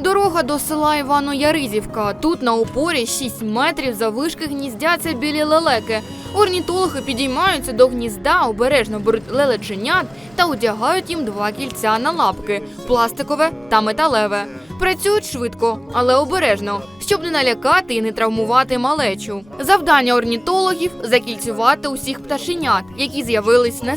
Дорога до села Івано-Яризівка. Тут на опорі 6 метрів завишки гніздяться білі лелеки. Орнітологи підіймаються до гнізда, обережно беруть лелеченят та одягають їм два кільця на лапки пластикове та металеве. Працюють швидко, але обережно, щоб не налякати і не травмувати малечу. Завдання орнітологів закільцювати усіх пташенят, які з'явились на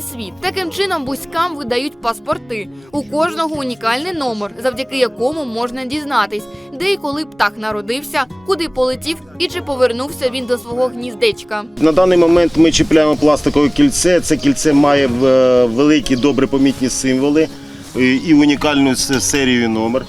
світ. Таким чином бузькам видають паспорти. У кожного унікальний номер, завдяки якому можна дізнатись, де і коли птах народився, куди полетів і чи повернувся він до свого гніздечка. На даний момент ми чіпляємо пластикове кільце. Це кільце має е, великі добре помітні символи е, і унікальну серію номер.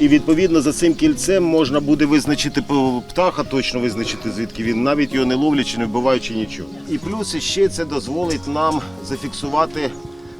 І відповідно за цим кільцем можна буде визначити птаха, точно визначити звідки він, навіть його не ловлячи, не вбиваючи нічого. І плюс ще це дозволить нам зафіксувати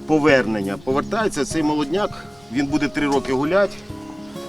повернення. Повертається цей молодняк, він буде три роки гуляти,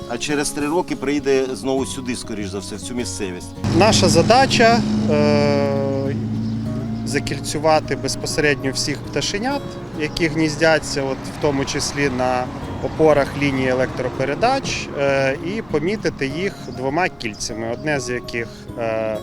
а через три роки прийде знову сюди, скоріш за все, в цю місцевість. Наша задача е, закільцювати безпосередньо всіх пташенят, які гніздяться, от, в тому числі на опорах лінії електропередач, е, і помітити їх двома кільцями, одне з яких е,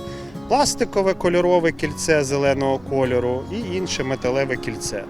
пластикове кольорове кільце зеленого кольору, і інше металеве кільце.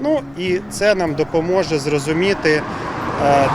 Ну і це нам допоможе зрозуміти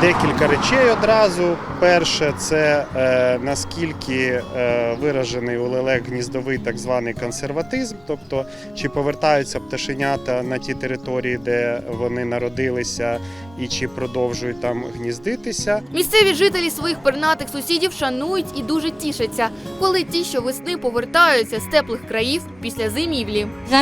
декілька речей одразу. Перше, це е, наскільки е, виражений у лелек гніздовий так званий консерватизм, тобто чи повертаються пташенята на ті території, де вони народилися, і чи продовжують там гніздитися. Місцеві жителі своїх пернатих сусідів шанують і дуже тішаться, коли ті, що весни повертаються з теплих країв після зимівлі. За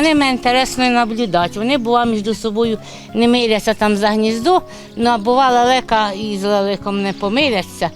ними інтересно наблюдати. Вони бува між собою не миряться там за гніздо, ну а бува лелека і з лелеком не помиряться.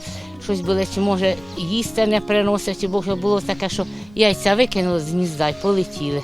Щось було, чи може їсти не приносять, бо було таке, що яйця викинули з гнізда і полетіли,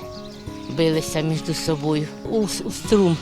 билися між собою у, у струм.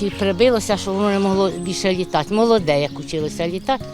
Чи прибилося, що воно не могло більше літати. Молоде, як училося літати,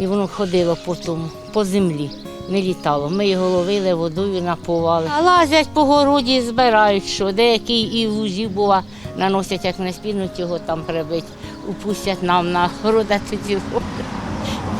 і воно ходило по тому, по землі, не літало. Ми його ловили, водою напували. А лазять по городі, збирають, що деякі і вузі, бува, наносять, як не спінуть його там прибить, упустять нам на города тоді.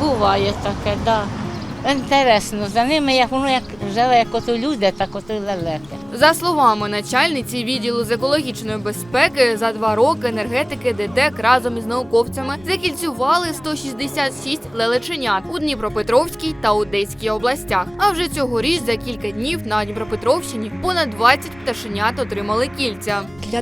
Буває таке, так. Да. Інтересно, за ними, як воно як живе, як ото люди, так ото й лелеки. За словами начальниці відділу з екологічної безпеки, за два роки енергетики ДТЕК разом із науковцями закільцювали 166 лелеченят у Дніпропетровській та Одеській областях. А вже цьогоріч за кілька днів на Дніпропетровщині понад 20 пташенят отримали кільця. Для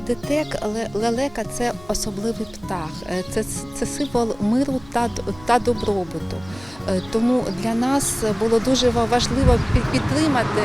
дитек ле- лелека це особливий птах, Е, це, це символ миру та, та добробуту. Е, Тому для нас було дуже важливо підтримати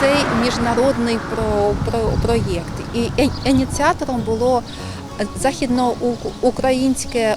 цей міжнародний про, про, проєкт. І ініціатором було Західноукраїнське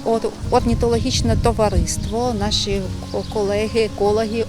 орнітологічне товариство, наші колеги, екологи,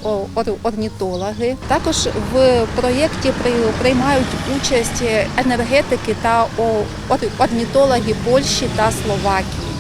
орнітологи. Також в проєкті приймають участь енергетики та орнітологи Польщі та Словакії.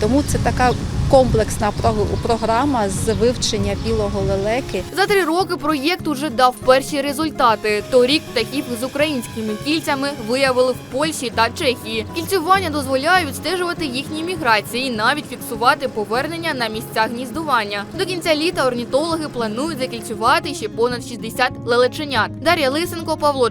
Тому це така комплексна про- програма з вивчення білого лелеки. За три роки проєкт уже дав перші результати. Торік птахів з українськими кільцями виявили в Польщі та Чехії. Кільцювання дозволяє відстежувати їхні міграції і навіть фіксувати повернення на місця гніздування. До кінця літа орнітологи планують закільцювати ще понад 60 лелеченят. Дар'я Лисенко, Павло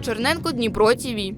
Черненко, Дніпро ТІВІ.